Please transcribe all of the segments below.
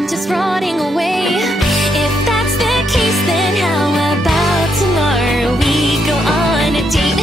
I'm just rotting away. If that's the case, then how about tomorrow we go on a date?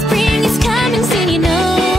Spring is coming soon, you know.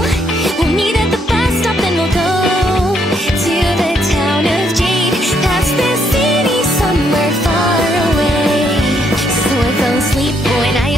We'll meet at the bus stop, then we'll go to the town of Jade, past the city somewhere far away. So I fell asleep when I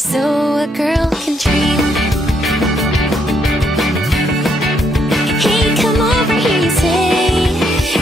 so a girl can dream. Hey, come over here, you say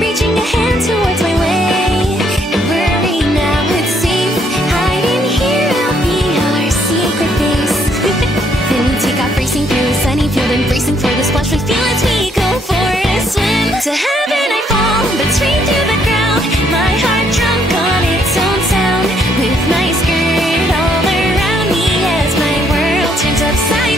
Reaching a hand towards my way. Don't worry now, it's safe Hide in here, I'll be our secret base Then we take off racing through the sunny field Embracing for the splash we feel as we go for. A swim To heaven I fall, but straight through the ground My heart drunk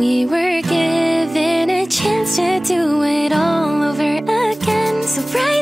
We were given a chance to do it all over again. So right.